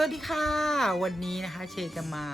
สวัสดีค่ะ วันนี้นะคะเชจะมา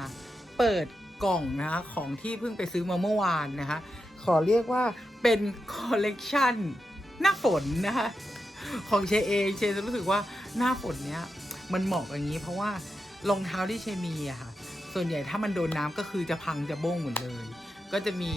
เปิดกล่องนะคะของที่เพิ่งไปซื้อมาเมื่อวานนะคะ ขอเรียกว่าเป็นคอลเลกชันหน้าฝนนะคะของเชเองเชจะรู้สึกว่าหน้าฝนเนี้ยมันเหมาะอย่างนี้ เพราะว่ารองเท้าที่เชมีอะค่ะ ส่วนใหญ่ถ้ามันโดนน้ำก็คือจะพังจะโบ้งหมดเลย ก็จะมี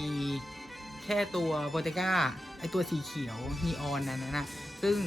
แค่ตัวโบเตก้าไอตัวสีเขียวนีออนนั้นนะซึ่ง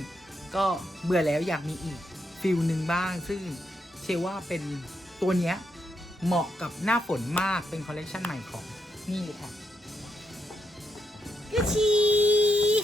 ก็เบื่อแล้วอยากมีอีกฟิลหนึ่งบ้าง ซึ่ง ชื่อว่าเป็นตัวเนี้ยเหมาะกับหน้าฝนมากเป็นคอลเลกชันใหม่ของนี่เลยค่ะกระชี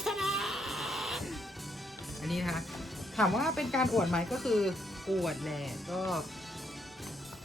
สนานอันนี้นะคะถามว่าเป็นการอวดไหมก็คืออวดแหละก็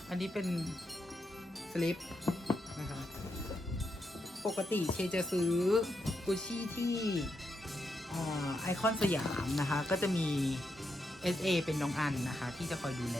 อันนี้เป็นสลิปนะคะปกติเคจะซื้อกุชชี่ที่ไอคอนสยามนะคะ ก็จะมี SA เป็นน้องอันนะคะ ที่จะคอยดูแล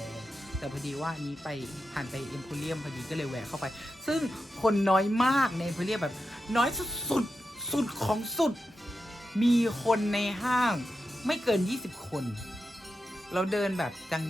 แต่พอดีว่านี้ไปผ่านไปเอ็มโพเรียมพอดีก็เลยแวะเข้าไป ซึ่งคนน้อยมากในเอ็มโพเรียมแบบ น้อยสุดสุดสุดของสุด มีคนในห้างไม่เกิน 20 คน เราเดินแบบจา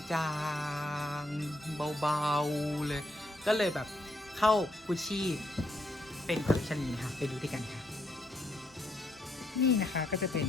งๆ เบาๆ เลย ก็เลยแบบเข้ากุชชี่เป็นคอลเลคชันนี้นะคะไปดูด้วยกันค่ะ นี่นะคะก็จะเป็น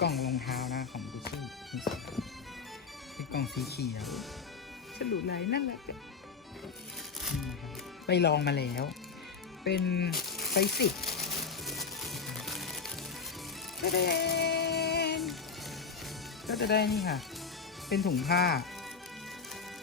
กล่องรองเท้านะของกุชชี่เป็นกล่องสีเขียว ฉลุลายนั่นแหละไปลองมาแล้ว เป็นไซส์สิบก็จะได้นี่ค่ะ เป็นถุงผ้า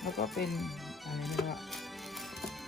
แล้วก็เป็นอะไรไม่รู้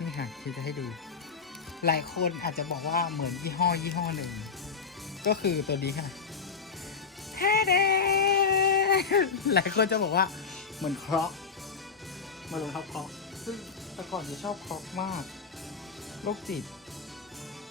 นี่ค่ะคือจะให้ดู หลายคนอาจจะบอกว่าเหมือนยี่ห้อยี่ห้อหนึ่ง ก็คือตัวนี้ค่ะแท้เดหลายคนจะบอกว่าเหมือนครอก มือนรองเท้าคอกซึ่งแต่ก่อนจะชอบครอกมากโรคจิต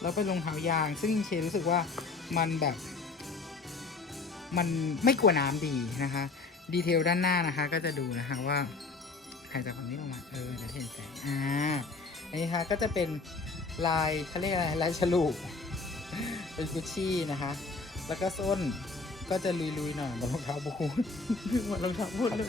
แล้วเป็นรองเท้ายาง ซึ่งเชรู้สึกว่ามันแบบ มันไม่กลัวน้ำดีนะคะ ดีเทลด้านหน้านะคะ ก็จะดูนะคะว่าถ่ายจากฝั่งนี้ออกมาเออจะเห็นแสงอ่าอันนี้นะคะก็จะเป็นลายเขาเรียกอะไรลายฉลุเป็นกุชชี่นะคะ แล้วก็ส้นก็จะลุยๆหน่อยมือนรองเท้าบูทรองเท้าบูทเลย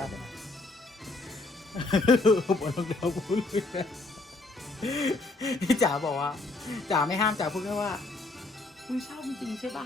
เหมือนรองเท้าบูทเลยพี่จ๋าบอกว่าจ๋าไม่ห้ามจ๋าพูดแค่ว่ามึงชอบจริงๆใช่ป่ะ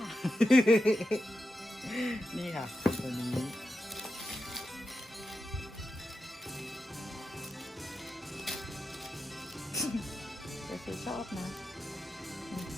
นี่ค่ะ ตัวนี้แต่เคยชอบนะอืม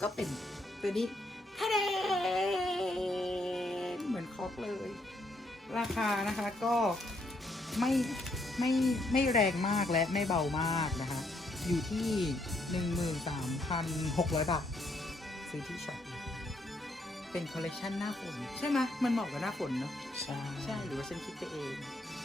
ก็เป็นตัวนี้ทะเดนเหมื อนคอกเลย ราคานะคะก็ไม่ไม่ไม่แรงมากและไม่เบามากนะคะ อยู่ที่หนึ่งหมื่นสามพันหกร้อยบาท ซื้อที่ช็อปนะเป็นคอลเลคชันหน้าฝนใช่ไหมมันเหมาะกับหน้าฝนเนาะใช่ใช่หรือว่าฉันคิดไปเอง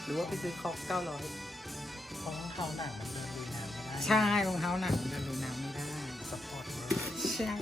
หรือว่าไปซื้อคอกเก้าร้อยเพราะรองเท้าหนังมันเดินลุยน้ำไม่ได้ใช่รองเท้าหนังเดินลุยน้ำไม่ได้สปอร์ตเวิร์ใช่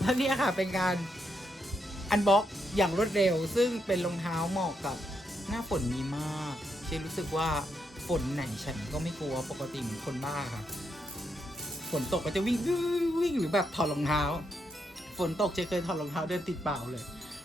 แล้วเนี่ยค่ะเป็นการ อันบ็อกอย่างรวดเร็ว ซึ่งเป็นรองเท้าเหมาะกับหน้าฝนนี้มากเจรู้สึกว่าฝนไหนฉันก็ไม่กลัวปกติเหมือนคนบ้าค่ะฝนตกก็จะวิ่งวิ่งหรือแบบถอดรองเท้า ฝนตกเจเคยถอดรองเท้าเดินติดเปล่าเลย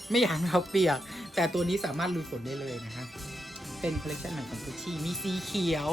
ไม่อยากให้เราเปียก แต่ตัวนี้สามารถลุยฝนได้เลยนะคะ เป็นคอลเลคชันใหม่ของกุชชี่มีสีเขียว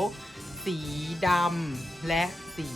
สีดำและสี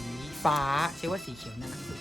ฟ้าเชื่อว่าสีเขียวน่ารักสุด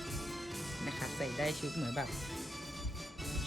นะคะใส่ได้ชุดเหมือนแบบ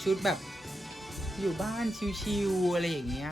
ชุดแบบอยู่บ้านชิวๆอะไรอย่างเงี้ย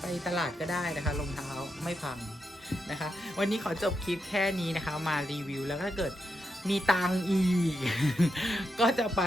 ไปตลาดก็ได้นะคะรองเท้าไม่พังนะคะ วันนี้ขอจบคลิปแค่นี้นะคะ มารีวิวแล้วถ้าเกิดมีตังอีก ก็จะไป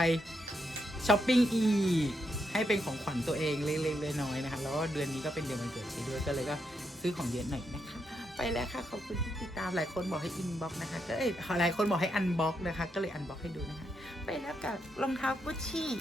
ช้อปปิ้งอีก ให้เป็นของขวัญตัวเองเล็กๆน้อยๆนะคะ แล้วเดือนนี้ก็เป็นเดือนวันเกิดชีด้วยก็เลยก็ซื้อของเยอะหน่อยนะคะ ไปแล้วค่ะ ขอบคุณที่ติดตามหลายคนบอกให้อินบ็อกนะคะ ก็เอ้ยหลายคนบอกให้อันบ็อกนะคะ ก็เลยอันบ็อกให้ดูนะคะ ไปแล้วกับรองเท้ากุชชี่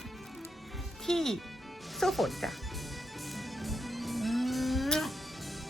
ที่สู้ฝนจ้ะ